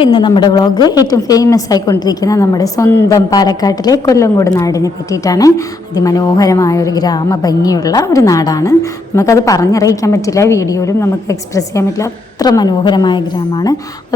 അപ്പോൾ ഇന്ന് നമ്മുടെ വ്ളോഗ് ഏറ്റവും ഫേമസ് ആയിക്കൊണ്ടിരിക്കുന്ന നമ്മുടെ സ്വന്തം പാലക്കാട്ടിലെ കൊല്ലംകോട് നാടിനെ പറ്റിയിട്ടാണ് അതിമനോഹരമായ ഒരു ഗ്രാമ ഭംഗിയുള്ള ഒരു നാടാണ്. നമുക്കത് പറഞ്ഞറിയിക്കാൻ പറ്റില്ല വീഡിയോയിലും നമുക്ക് എക്സ്പ്രസ് ചെയ്യാൻ പറ്റില്ല. അത്ര മനോഹരമായ ഗ്രാമമാണ്.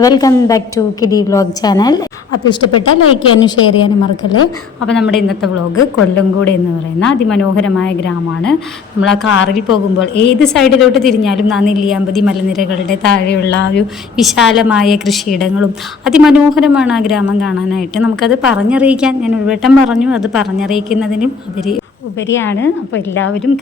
വെൽക്കം ബാക്ക് ടു കിഡി വ്ളോഗ് ചാനൽ അപ്പോൾ ഇഷ്ടപ്പെട്ടാൽ ലൈക്ക് ചെയ്യാനും ഷെയർ ചെയ്യാനും മറക്കല്ലേ? അപ്പോൾ നമ്മുടെ ഇന്നത്തെ വ്ളോഗ് കൊല്ലംകോട് എന്ന് പറയുന്ന അതിമനോഹരമായ ഗ്രാമമാണ്. നമ്മൾ ആ കാറിൽ പോകുമ്പോൾ ഏത് സൈഡിലോട്ട് തിരിഞ്ഞാലും ആ നെല്ലിയാമ്പതി മലനിരകളുടെ താഴെയുള്ള ഒരു വിശാലമായ കൃഷിയിടങ്ങളും അതിമനോഹരമാണ് ആ ഗ്രാമം കാണാനായിട്ട്. നമുക്കത് പറഞ്ഞറിയിക്കാൻ ഞാൻ ഒരു വട്ടം പറഞ്ഞു അത് പറഞ്ഞറിയിക്കുന്നതിനും ഉപരി ഉപരിയാണ്. അപ്പോൾ എല്ലാവരും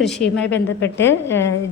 കൃഷിയുമായി ബന്ധപ്പെട്ട്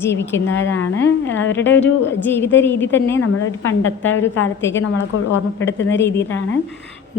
ജീവിക്കുന്നവരാണ്. അവരുടെ ഒരു ജീവിത രീതി തന്നെ നമ്മളൊരു പണ്ടത്തെ ഒരു കാലത്തേക്ക് നമ്മളെ ഓർമ്മപ്പെടുത്തുന്ന രീതിയിലാണ്.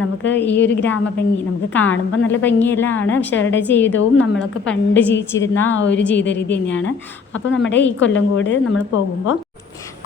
നമുക്ക് ഈ ഒരു ഗ്രാമഭംഗി നമുക്ക് കാണുമ്പോൾ നല്ല ഭംഗിയെല്ലാമാണ്. പക്ഷെ അവരുടെ ജീവിതവും നമ്മളൊക്കെ പണ്ട് ജീവിച്ചിരുന്ന ആ ഒരു ജീവിത രീതി തന്നെയാണ്. അപ്പോൾ നമ്മുടെ ഈ കൊല്ലംകോട് നമ്മൾ പോകുമ്പോൾ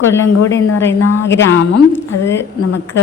കൊല്ലംകോട് എന്ന് പറയുന്ന ആ ഗ്രാമം അത് നമുക്ക്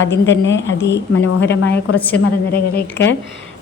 ആദ്യം തന്നെ അതിമനോഹരമായ കുറച്ച് മലനിരകളെയൊക്കെ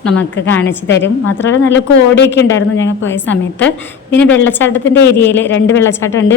നമുക്ക് കാണിച്ചു തരും. മാത്രമല്ല നല്ല കോടിയൊക്കെ ഉണ്ടായിരുന്നു ഞങ്ങൾ പോയ സമയത്ത്. പിന്നെ വെള്ളച്ചാട്ടത്തിന്റെ ഏരിയയിൽ രണ്ട് വെള്ളച്ചാട്ടം ഉണ്ട്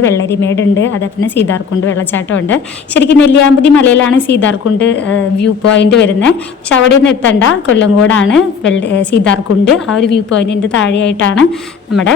അതെ പിന്നെ സീതാർകുണ്ട് വെള്ളച്ചാട്ടം ഉണ്ട് ശരിക്കും നെല്ലിയാമ്പതി മലയിലാണ് സീതാർകുണ്ട് വ്യൂ പോയിന്റ് വരുന്നത്. പക്ഷെ അവിടെ ഒന്നും എത്തണ്ട കൊല്ലംകോടാണ് വെള്ള സീതാർകുണ്ട്. ആ ഒരു വ്യൂ പോയിന്റിന്റെ താഴെയായിട്ടാണ് നമ്മുടെ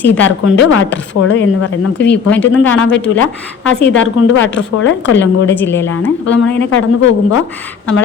സീതാർകുണ്ട് വാട്ടർഫോൾ എന്ന് പറയുന്നത്. നമുക്ക് വ്യൂ പോയിന്റ് ഒന്നും കാണാൻ പറ്റൂല. ആ സീതാർകുണ്ട് വാട്ടർഫോൾ കൊല്ലംകോട് ജില്ലയിലാണ്. അപ്പോൾ നമ്മളിങ്ങനെ കടന്നു പോകുമ്പോൾ നമ്മൾ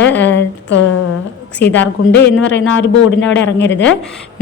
സീതാർകുണ്ട് എന്ന് പറയുന്ന ആ ഒരു ബോർഡിന്റെ അവിടെ ഇറങ്ങരുത്.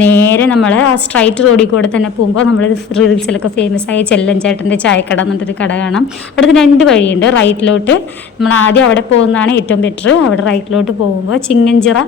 നേരെ നമ്മൾ ആ സ്ട്രൈറ്റ് റോഡിൽ കൂടെ തന്നെ പോകുമ്പോൾ നമ്മൾ റീൽസിലൊക്കെ ഫേമസ് ആയ ചെല്ലഞ്ചേട്ടന്റെ ചായക്കട എന്നിട്ടൊരു കട കാണാം. അവിടുത്തെ രണ്ട് വഴിയുണ്ട്. റൈറ്റിലോട്ട് നമ്മൾ ആദ്യം അവിടെ പോകുന്നതാണ് ഏറ്റവും ബെറ്റർ അവിടെ റൈറ്റിലോട്ട് പോകുമ്പോൾ ചിങ്ങഞ്ചിറ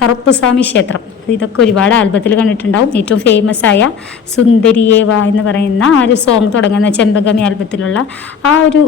കറുപ്പുസ്വാമി ക്ഷേത്രം. ഇതൊക്കെ ഒരുപാട് ആൽബത്തിൽ കണ്ടിട്ടുണ്ടാവും. ഏറ്റവും ഫേമസ് ആയ സുന്ദരിയേവ എന്ന് പറയുന്ന ആ ഒരു സോങ് തുടങ്ങുന്ന ചെമ്പകമി ആൽബത്തിലുള്ള ആ ഒരു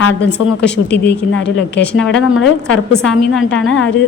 ആൽബം സോങ്ങൊക്കെ ഷൂട്ട് ചെയ്തിരിക്കുന്ന ആ ഒരു ലൊക്കേഷൻ അവിടെ നമ്മൾ കറുപ്പുസ്വാമി എന്ന് പറഞ്ഞിട്ടാണ് ആ ഒരു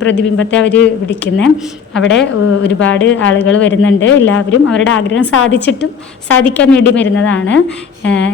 പ്രതിബിംബത്തെ അവർ വിളിക്കുന്നത് അവിടെ ഒരുപാട് ആളുകൾ വരുന്നുണ്ട്. എല്ലാവരും അവരുടെ ആഗ്രഹം സാധിച്ചിട്ടും സാധിക്കാൻ വേണ്ടി വരുന്നതാണ്.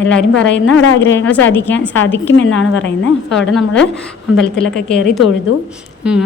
എല്ലാവരും പറയുന്ന അവിടെ ആഗ്രഹങ്ങൾ സാധിക്കാൻ സാധിക്കുമെന്നാണ് പറയുന്നത് അപ്പോൾ അവിടെ നമ്മൾ അമ്പലത്തിലൊക്കെ കയറി തൊഴുതു.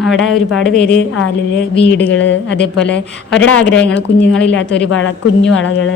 അവിടെ ഒരുപാട് പേര് ആലിൽ വീടുകൾ അതേപോലെ അവരുടെ ആഗ്രഹങ്ങൾ കുഞ്ഞുങ്ങളില്ലാത്ത ഒരുപാട് കുഞ്ഞു വളകൾ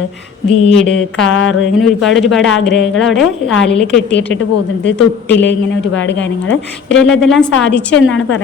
വീട് കാറ് ഇങ്ങനെ ഒരുപാട് ഒരുപാട് ആഗ്രഹങ്ങൾ അവിടെ ആലിൽ കെട്ടിയിട്ടിട്ട് പോകുന്നുണ്ട്. തൊട്ടിൽ ഇങ്ങനെ ഒരുപാട് കാര്യങ്ങൾ ഇവരെല്ലാം ഇതെല്ലാം സാധിച്ചു എന്നാണ് പറയുന്നത്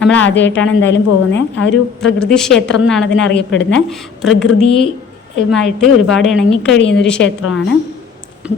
നമ്മൾ ആദ്യമായിട്ടാണ് എന്തായാലും പോകുന്നത്. ആ ഒരു പ്രകൃതി ക്ഷേത്രം എന്നാണ് അതിനറിയപ്പെടുന്നത് പ്രകൃതിയുമായിട്ട് ഒരുപാട് ഇണങ്ങിക്കഴിയുന്ന ഒരു ക്ഷേത്രമാണ്.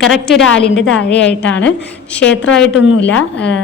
കറക്റ്റ് ഒരു ആലിന്റെ താഴെയായിട്ടാണ്. ക്ഷേത്രമായിട്ടൊന്നുമില്ല.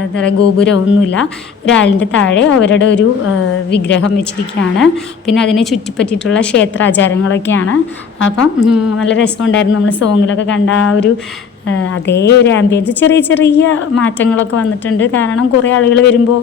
എന്താ പറയുക ഗോപുരമൊന്നുമില്ല. ഒരു ആലിന്റെ താഴെ അവരുടെ ഒരു വിഗ്രഹം വെച്ചിരിക്കുകയാണ്. പിന്നെ അതിനെ ചുറ്റിപ്പറ്റിയിട്ടുള്ള ക്ഷേത്രാചാരങ്ങളൊക്കെയാണ്. അപ്പം നല്ല രസമുണ്ടായിരുന്നു. നമ്മൾ സോങ്ങിലൊക്കെ കണ്ട ആ ഒരു അതേ ഒരു ആംബിയൻസ് ചെറിയ ചെറിയ മാറ്റങ്ങളൊക്കെ വന്നിട്ടുണ്ട്. കാരണം കുറേ ആളുകൾ വരുമ്പോൾ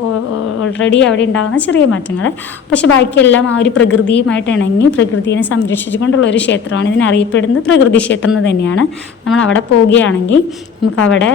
ഓൾറെഡി അവിടെ ഉണ്ടാകുന്ന ചെറിയ മാറ്റങ്ങൾ പക്ഷെ ബാക്കിയെല്ലാം ആ ഒരു പ്രകൃതിയുമായിട്ട് ഇണങ്ങി പ്രകൃതിയെ സംരക്ഷിച്ചുകൊണ്ടുള്ള ഒരു ക്ഷേത്രമാണ് ഇതിനറിയപ്പെടുന്നത് പ്രകൃതി ക്ഷേത്രം എന്ന് തന്നെയാണ്. നമ്മൾ അവിടെ പോവുകയാണെങ്കിൽ നമുക്ക് അവിടെ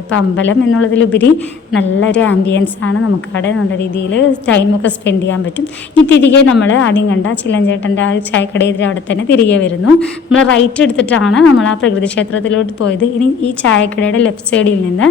ഇപ്പം അമ്പലം എന്നുള്ളതിലുപരി നല്ലൊരു ആംബിയൻസ് ആണ്. നമുക്ക് അവിടെ നല്ല രീതിയിൽ ടൈമൊക്കെ സ്പെൻഡ് ചെയ്യാൻ പറ്റും. ഈ തിരികെ നമ്മൾ ആദ്യം കണ്ട ചില്ലഞ്ചേട്ടന്റെ ആ ചായക്കടയെതിരെ അവിടെ തന്നെ തിരികെ വരുന്നു. നമ്മൾ റൈറ്റ് എടുത്തിട്ടാണ് നമ്മൾ ആ പ്രകൃതി ക്ഷേത്രത്തിലോട്ട് പോയത്. ഇനി ഈ ചായക്കടയുടെ ലെഫ്റ്റ് സൈഡിൽ നിന്ന്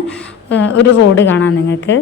ഒരു റോഡ് കാണാം നിങ്ങൾക്ക്.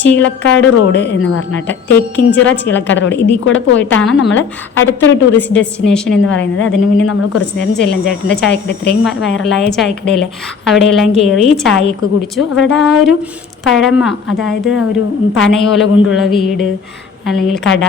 ചീളക്കാട് റോഡ് എന്ന് പറഞ്ഞിട്ട് തേക്കിഞ്ചിറ ചീളക്കാട് റോഡ് ഇതിൽ കൂടെ പോയിട്ടാണ് നമ്മൾ അടുത്തൊരു ടൂറിസ്റ്റ് ഡെസ്റ്റിനേഷൻ എന്ന് പറയുന്നത്. അതിന് മുന്നേ നമ്മൾ കുറച്ച് നേരം ചെല്ലഞ്ചേട്ടന്റെ ചായക്കട ഇത്രയും വൈറലായ ചായക്കടയല്ലേ? അവിടെയെല്ലാം കയറി ചായയൊക്കെ കുടിച്ചു. അവരുടെ ആ ഒരു പഴമ അതായത് ഒരു പനയോല കൊണ്ടുള്ള വീട് അല്ലെങ്കിൽ കട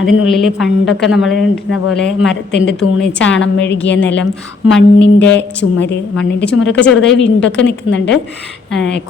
അതിനുള്ളിൽ പണ്ടൊക്കെ നമ്മൾ കണ്ടിരുന്ന പോലെ മരത്തിന്റെ തൂണ് ചാണം മെഴുകിയ നിലം മണ്ണിന്റെ ചുമര്. മണ്ണിന്റെ ചുമരൊക്കെ ചെറുതായി വിണ്ടൊക്കെ നിൽക്കുന്നുണ്ട്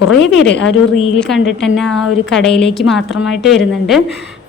കുറേ പേര് ആ ഒരു റീൽ കണ്ടിട്ട് തന്നെ ആ ഒരു കടയിലേക്ക് മാത്രമായിട്ട് വരുന്നുണ്ട്.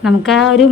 നമുക്ക് ആ ഒരു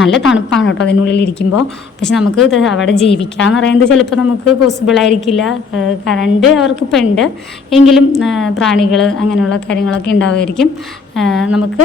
നല്ല തണുപ്പാണ് കേട്ടോ അതിനുള്ളിൽ ഇരിക്കുമ്പോൾ പക്ഷെ നമുക്ക് അവിടെ എന്ന് പറയുന്നത് ചിലപ്പോൾ നമുക്ക് പോസിബിൾ ആയിരിക്കില്ല. കറണ്ട് കറണ്ട് അവർക്കിപ്പോൾ ഉണ്ട്. എങ്കിലും പ്രാണികൾ അങ്ങനെയുള്ള കാര്യങ്ങളൊക്കെ ഉണ്ടാവുമായിരിക്കും. നമുക്ക്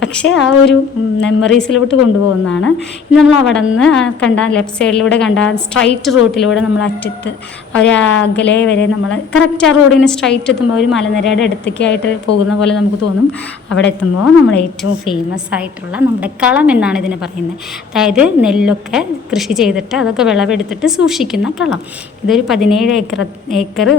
പക്ഷേ ആ ഒരു മെമ്മറീസിലോട്ട് കൊണ്ടുപോകുന്നതാണ്. ഇനി നമ്മൾ അവിടെ നിന്ന് കണ്ട ലെഫ്റ്റ് സൈഡിലൂടെ കണ്ട സ്ട്രൈറ്റ് റോട്ടിലൂടെ നമ്മൾ അറ്റത്ത് ഒരു അകലെ വരെ നമ്മൾ കറക്റ്റ് ആ റോഡിന് സ്ട്രൈറ്റ് എത്തുമ്പോൾ ഒരു മലനിരയുടെ അടുത്തേക്കായിട്ട് പോകുന്ന പോലെ നമുക്ക് തോന്നും. അവിടെ എത്തുമ്പോൾ നമ്മൾ ഏറ്റവും ഫേമസ് ആയിട്ടുള്ള നമ്മുടെ കളം എന്നാണ് ഇതിനെ പറയുന്നത്. അതായത് നെല്ലൊക്കെ കൃഷി ചെയ്തിട്ട് അതൊക്കെ വിളവെടുത്തിട്ട് സൂക്ഷിക്കുന്ന കളം. ഇതൊരു പതിനേഴ് ഏക്കർ ഏക്കർ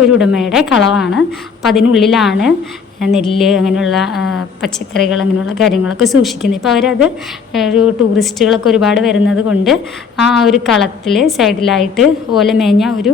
ഒരു ഉടമയുടെ കളമാണ് അപ്പം അതിനുള്ളിലാണ് നെല്ല് അങ്ങനെയുള്ള പച്ചക്കറികൾ അങ്ങനെയുള്ള കാര്യങ്ങളൊക്കെ സൂക്ഷിക്കുന്നത് ഇപ്പോൾ അവരത് ഒരു ടൂറിസ്റ്റുകളൊക്കെ ഒരുപാട് വരുന്നത് കൊണ്ട് ആ ഒരു കളത്തിൽ സൈഡിലായിട്ട് ഓല മേഞ്ഞ ഒരു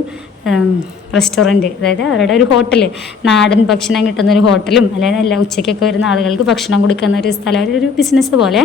റെസ്റ്റോറന്റ് അതായത് അവരുടെ ഒരു ഹോട്ടൽ നാടൻ ഭക്ഷണം കിട്ടുന്ന ഒരു ഹോട്ടലും അല്ലെങ്കിൽ എല്ലാ ഉച്ചയ്ക്കൊക്കെ വരുന്ന ആളുകൾക്ക് ഭക്ഷണം കൊടുക്കുന്ന ഒരു സ്ഥലം ഒരു ബിസിനസ് പോലെ.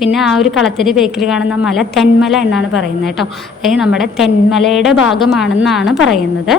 പിന്നെ ആ ഒരു കളത്തിരി ബേക്കിൽ കാണുന്ന മല തെന്മല എന്നാണ് പറയുന്നത് കേട്ടോ. അതായത് നമ്മുടെ തെന്മലയുടെ ഭാഗമാണെന്നാണ് പറയുന്നത്.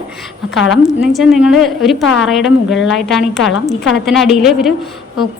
കളം എന്ന് വെച്ചാൽ നിങ്ങൾ ഒരു പാറയുടെ മുകളിലായിട്ടാണ് ഈ കളം. ഈ കളത്തിനടിയിൽ ഇവർ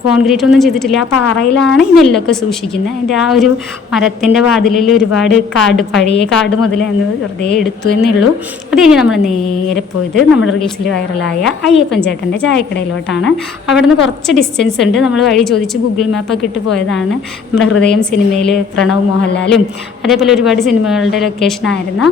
കോൺക്രീറ്റ് ഒന്നും ചെയ്തിട്ടില്ല. ആ പാറയിലാണ് ഈ നെല്ലൊക്കെ സൂക്ഷിക്കുന്നത് അതിന്റെ ആ ഒരു മരത്തിന്റെ വാതിലിൽ ഒരുപാട് കാട് പഴയ കാട് മുതൽ എന്ന് വെറുതെ എടുത്തു എന്നേ ഉള്ളൂ അത് കഴിഞ്ഞ് നമ്മൾ നേരെ പോയത് നമ്മുടെ റീൽസിൽ വൈറലായ അയ്യപ്പൻ ചേട്ടന്റെ ചായക്കടയിലോട്ടാണ്. അവിടെ നിന്ന് കുറച്ച് ഡിസ്റ്റൻസ് ഉണ്ട്. നമ്മൾ വഴി ചോദിച്ച് ഗൂഗിൾ മാപ്പൊക്കെ ഇട്ട് പോയതാണ്. നമ്മുടെ ഹൃദയം സിനിമയിൽ പ്രണവ് മോഹൻലാലും അതേപോലെ ഒരുപാട് സിനിമകളുടെ ലൊക്കേഷൻ ലൊക്കേഷനായിരുന്ന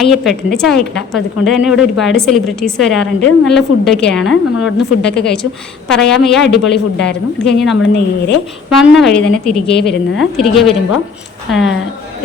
അയ്യപ്പേട്ടന്റെ ചായക്കട. അപ്പോൾ അതുകൊണ്ട് തന്നെ ഇവിടെ ഒരുപാട് സെലിബ്രിറ്റീസ് വരാറുണ്ട്. നല്ല ഫുഡൊക്കെയാണ് നമ്മൾ അവിടുന്ന് ഫുഡൊക്കെ കഴിച്ചു. പറയാൻ വയ്യ അടിപൊളി ഫുഡായിരുന്നു അത് കഴിഞ്ഞ് നമ്മൾ നേരെ വന്ന വഴി തന്നെ തിരികെ വരുന്നത്. തിരികെ വരുമ്പോൾ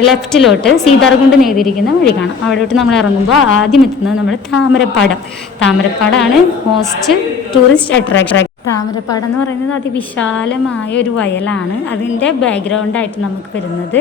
ലെഫ്റ്റിലോട്ട് സീതാർകുണ്ട് നേടിയിരിക്കുന്ന വഴി കാണാം. അവിടോട്ട് നമ്മൾ ഇറങ്ങുമ്പോൾ ആദ്യം എത്തുന്നത് നമ്മൾ താമരപ്പാടം. താമരപ്പാടമാണ് മോസ്റ്റ് ടൂറിസ്റ്റ് അട്രാക്ഷൻ താമരപ്പാടം എന്ന് പറയുന്നത് അതിവിശാലമായ ഒരു വയലാണ്. അതിന്റെ ബാക്ക്ഗ്രൗണ്ടായിട്ട് നമുക്ക് വരുന്നത്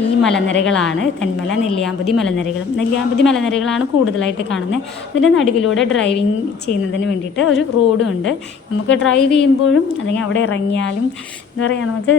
ഈ മലനിരകളാണ്. തെന്മല നെല്ലിയാമ്പതി മലനിരകളും. നെല്ലിയാമ്പതി മലനിരകളാണ് കൂടുതലായിട്ട് കാണുന്നത്. അതിന്റെ നടുവിലൂടെ ഡ്രൈവിംഗ് ചെയ്യുന്നതിന് വേണ്ടിയിട്ട് ഒരു റോഡും ഉണ്ട്. നമുക്ക് ഡ്രൈവ് ചെയ്യുമ്പോഴും അല്ലെങ്കിൽ അവിടെ ഇറങ്ങിയാലും എന്താ പറയുക നമുക്ക്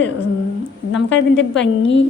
നമുക്കതിന്റെ ഭംഗി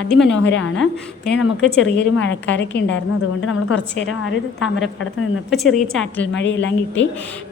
അതിമനോഹരമാണ് പിന്നെ നമുക്ക് ചെറിയൊരു മഴക്കാരൊക്കെ ഉണ്ടായിരുന്നു. അതുകൊണ്ട് നമ്മൾ കുറച്ച് നേരം ആ ഒരു താമരപ്പാടത്ത് നിന്നപ്പോൾ ചെറിയ ചാറ്റൽ മഴയെല്ലാം കിട്ടി.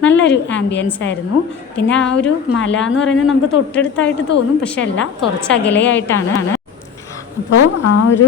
നല്ലൊരു ആംബിയൻസ് ആയിരുന്നു. പിന്നെ ആ ഒരു മല എന്ന് പറയുന്നത് നമുക്ക് തൊട്ടടുത്തായിട്ട് തോന്നും പക്ഷെ അല്ല കുറച്ച് അകലെയായിട്ടാണ് അപ്പോൾ ആ ഒരു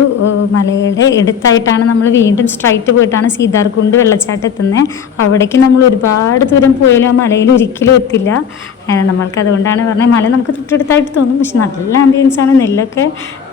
മലയുടെ അടുത്തായിട്ടാണ് നമ്മൾ വീണ്ടും സ്ട്രൈറ്റ് പോയിട്ടാണ് സീതാർകുണ്ട് വെള്ളച്ചാട്ടം എത്തുന്നത് അവിടേക്ക് നമ്മൾ ഒരുപാട് ദൂരം പോയാലും ആ മലയിൽ ഒരിക്കലും എത്തില്ല. നമ്മൾക്ക് അതുകൊണ്ടാണ് പറഞ്ഞത് മല നമുക്ക് തൊട്ടടുത്തായിട്ട് തോന്നും പക്ഷെ നല്ല ആംബിയൻസ് ആണ് നെല്ലൊക്കെ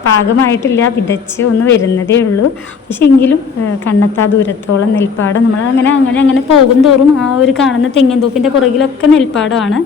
പാകമായിട്ടില്ല വിതച്ച് ഒന്ന് വരുന്നതേ ഉള്ളൂ. പക്ഷെ എങ്കിലും കണ്ണത്താ ദൂരത്തോളം നെൽപ്പാടം നമ്മൾ അങ്ങനെ അങ്ങനെ അങ്ങനെ പോകും തോറും ആ ഒരു കാണുന്ന തെങ്ങിൻ തോപ്പിന്റെ പുറകിലൊക്കെ നെൽപ്പാടമാണ്.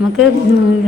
നമുക്ക്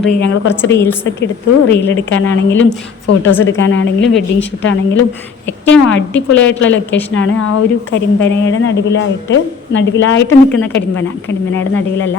റീ ഞങ്ങൾ കുറച്ച് റീൽസൊക്കെ എടുത്തു. റീൽ എടുക്കാനാണെങ്കിലും ഫോട്ടോസ് എടുക്കാനാണെങ്കിലും വെഡ്ഡിങ് ഷൂട്ടാണെങ്കിലും ഏറ്റവും അടിപൊളിയായിട്ടുള്ള ലൊക്കേഷനാണ് ആ ഒരു കരിമ്പനയുടെ നടുവിലായിട്ട് നടുവിലായിട്ട് നിൽക്കുന്ന കരിമ്പന. കരിമ്പനയുടെ നടുവിലല്ല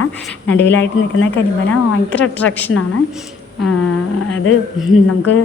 നടുവിലായിട്ട് നിൽക്കുന്ന കരിമ്പന ഭയങ്കര അട്രാക്ഷനാണ് അത് നമുക്ക്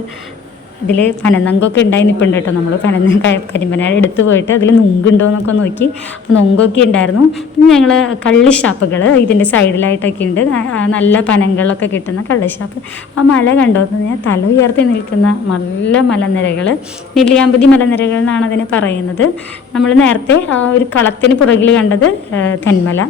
അതിൽ പനനങ്കൊക്കെ ഉണ്ടായി നിൽപ്പുണ്ട് കേട്ടോ നമ്മൾ പനന കരിമ്പനാട് എടുത്ത് പോയിട്ട് അതിൽ നുങ്കുണ്ടോ എന്നൊക്കെ നോക്കി. അപ്പോൾ നൊങ്കൊക്കെ ഉണ്ടായിരുന്നു. പിന്നെ ഞങ്ങൾ കള്ളി ഷാപ്പുകൾ ഇതിന്റെ സൈഡിലായിട്ടൊക്കെ ഉണ്ട്. നല്ല പനങ്ങളൊക്കെ കിട്ടുന്ന കള്ളി ഷാപ്പ് ആ മല കണ്ടോ? എന്ന് പറഞ്ഞാൽ തല ഉയർത്തി നിൽക്കുന്ന നല്ല മലനിരകൾ നെല്ലിയാമ്പതി മലനിരകൾ എന്നാണ് അതിനെ പറയുന്നത്. നമ്മൾ നേരത്തെ ആ ഒരു കളത്തിന് പുറകിൽ കണ്ടത് തെന്മല.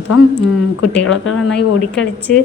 അപ്പം കുട്ടികളൊക്കെ നന്നായി ഓടിക്കളിച്ച്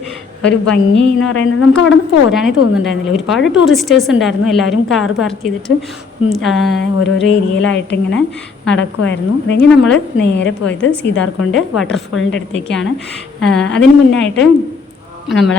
ഒരു ഭംഗി എന്ന് പറയുന്നത് നമുക്ക് അവിടെ നിന്ന് പോരാനേ തോന്നുന്നുണ്ടായിരുന്നില്ല. ഒരുപാട് ടൂറിസ്റ്റേഴ്സ് ഉണ്ടായിരുന്നു. എല്ലാവരും കാർ പാർക്ക് ചെയ്തിട്ട് ഓരോരോ ഏരിയയിലായിട്ട് ഇങ്ങനെ നടക്കുമായിരുന്നു കഴിഞ്ഞ് നമ്മൾ നേരെ പോയത് സീതാർകുണ്ട് വാട്ടർഫോളിന്റെ അടുത്തേക്കാണ്. അതിന് മുന്നായിട്ട് നമ്മൾ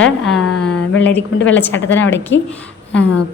വെള്ളരിക്കുണ്ട് വെള്ളച്ചാട്ടത്തിന് അവിടേക്ക്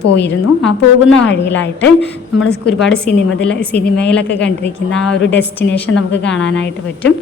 പോയിരുന്നു. ആ പോകുന്ന വഴിയിലായിട്ട് നമ്മൾ ഒരുപാട് സിനിമയിൽ സിനിമയിലൊക്കെ കണ്ടിരിക്കുന്ന ആ ഒരു ഡെസ്റ്റിനേഷൻ നമുക്ക് കാണാനായിട്ട് പറ്റും.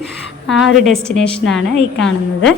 ആ ഒരു ഡെസ്റ്റിനേഷനാണ് ഈ കാണുന്നത്.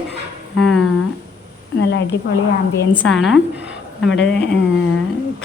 നല്ല അടിപൊളി ആംബിയൻസ് ആണ്. നമ്മുടെ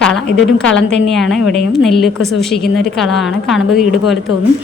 കള ഇതൊരു കളം തന്നെയാണ്. ഇവിടെയും നെല്ലൊക്കെ സൂക്ഷിക്കുന്ന ഒരു കളമാണ്. കാണുമ്പോൾ വീട് പോലെ തോന്നും.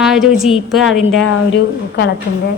ആ ഒരു ജീപ്പ് അതിന്റെ ആ ഒരു കളത്തിന്റെ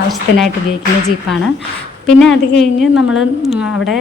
ആവശ്യത്തിനായിട്ട് ഉപയോഗിക്കുന്ന ജീപ്പാണ്. പിന്നെ അത് കഴിഞ്ഞ് നമ്മൾ അവിടെ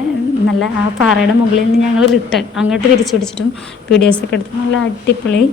നല്ല ആ പാറയുടെ മുകളിൽ നിന്ന് ഞങ്ങൾ റിട്ടേൺ അങ്ങോട്ട് തിരിച്ചു പിടിച്ചിട്ടും വീഡിയോസൊക്കെ എടുത്ത് നല്ല അടിപൊളി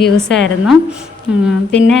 വ്യൂസ് ആയിരുന്നു. പിന്നെ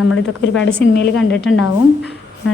നമ്മളിതൊക്കെ ഒരുപാട് സിനിമയിൽ കണ്ടിട്ടുണ്ടാവും.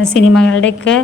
സിനിമകളുടെയൊക്കെ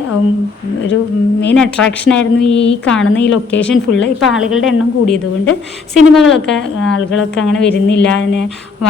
ഒരു മെയിൻ അട്രാക്ഷനായിരുന്നു ഈ കാണുന്ന ഈ ലൊക്കേഷൻ ഫുള്ള് ഇപ്പോൾ ആളുകളുടെ എണ്ണം കൂടിയതുകൊണ്ട് സിനിമകളൊക്കെ ആളുകളൊക്കെ അങ്ങനെ വരുന്നില്ല. അതിന്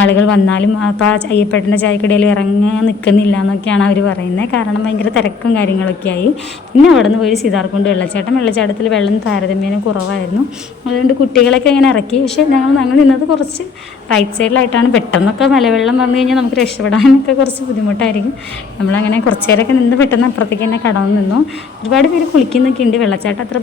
ആളുകൾ വന്നാലും അപ്പോൾ ആ അയ്യപ്പേട്ടന്റെ ചായക്കടയിൽ ഇറങ്ങാൻ നിൽക്കുന്നില്ല എന്നൊക്കെയാണ് അവർ പറയുന്നത്. കാരണം ഭയങ്കര തിരക്കും കാര്യങ്ങളൊക്കെ ആയി പിന്നെ അവിടെ നിന്ന് പോയി സീതാർക്കുണ്ട് വെള്ളച്ചാട്ടം. വെള്ളച്ചാട്ടത്തിൽ വെള്ളം താരതമ്യേന കുറവായിരുന്നു. അതുകൊണ്ട് കുട്ടികളൊക്കെ ഇങ്ങനെ ഇറക്കി. പക്ഷേ ഞങ്ങൾ ഞങ്ങൾ നിന്നത് കുറച്ച് റൈറ്റ് സൈഡിലായിട്ടാണ് പെട്ടെന്നൊക്കെ മലവെള്ളം വന്നു കഴിഞ്ഞാൽ നമുക്ക് രക്ഷപ്പെടാനൊക്കെ കുറച്ച് ബുദ്ധിമുട്ടായിരിക്കും. നമ്മളങ്ങനെ കുറച്ച് നേരമൊക്കെ നിന്ന് പെട്ടെന്ന് അപ്പുറത്തേക്ക് തന്നെ കടന്നു നിന്നു. ഒരുപാട് പേര് കുളിക്കുന്നൊക്കെ ഉണ്ട്. വെള്ളച്ചാട്ടം അത്ര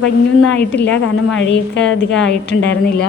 ഭംഗിയൊന്നും ആയിട്ടില്ല. കാരണം മഴയൊക്കെ അധികം ആയിട്ടുണ്ടായിരുന്നില്ല.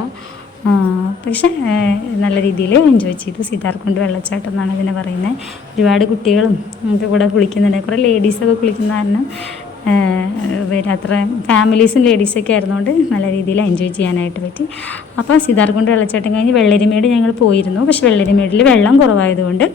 പക്ഷേ നല്ല രീതിയിൽ എൻജോയ് ചെയ്തു. സീതാർക്കുണ്ട് വെള്ളച്ചാട്ടം എന്നാണ് ഇതിനെ പറയുന്നത്. ഒരുപാട് കുട്ടികളും ഒക്കെ കൂടെ കുളിക്കുന്നുണ്ട്. കുറേ ലേഡീസൊക്കെ കുളിക്കുന്ന കാരണം പിന്നെ അത്ര ഫാമിലീസും ലേഡീസൊക്കെ ആയിരുന്നുകൊണ്ട് നല്ല രീതിയിൽ എൻജോയ് ചെയ്യാനായിട്ട് പറ്റി. അപ്പോൾ സീതാർകുണ്ട് വെള്ളച്ചാട്ടം കഴിഞ്ഞ് വെള്ളരിമേട് ഞങ്ങൾ പോയിരുന്നു. പക്ഷെ വെള്ളരിമേടിൽ വെള്ളം കുറവായതുകൊണ്ട്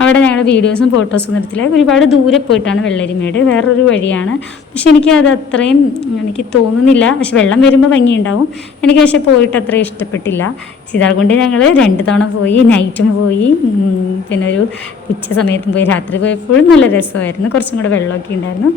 അവിടെ ഞങ്ങളുടെ വീഡിയോസും ഫോട്ടോസും നിർത്തില്ല ഒരുപാട് ദൂരെ പോയിട്ടാണ് വെള്ളരിമേട്. വേറൊരു വഴിയാണ്. പക്ഷെ എനിക്ക് അത് അത്രയും എനിക്ക് തോന്നുന്നില്ല. പക്ഷെ വെള്ളം വരുമ്പോൾ ഭംഗിയുണ്ടാവും. എനിക്ക് പക്ഷെ പോയിട്ട് അത്രയും ഇഷ്ടപ്പെട്ടില്ല. സീതാർകുണ്ട് ഞങ്ങൾ രണ്ട് തവണ പോയി നൈറ്റും പോയി. പിന്നെ ഒരു ഉച്ച സമയത്തും പോയി. രാത്രി പോയപ്പോഴും നല്ല രസമായിരുന്നു. കുറച്ചും കൂടെ വെള്ളമൊക്കെ ഉണ്ടായിരുന്നു.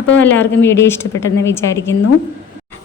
അപ്പോൾ എല്ലാവർക്കും വീഡിയോ ഇഷ്ടപ്പെട്ടെന്ന് വിചാരിക്കുന്നു.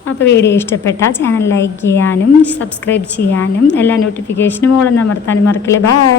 അപ്പോൾ വീഡിയോ ഇഷ്ടപ്പെട്ടാൽ ചാനൽ ലൈക്ക് ചെയ്യാനും സബ്സ്ക്രൈബ് ചെയ്യാനും എല്ലാ നോട്ടിഫിക്കേഷനും ഓളം അമർത്താനും മറക്കില്ല. ബൈ.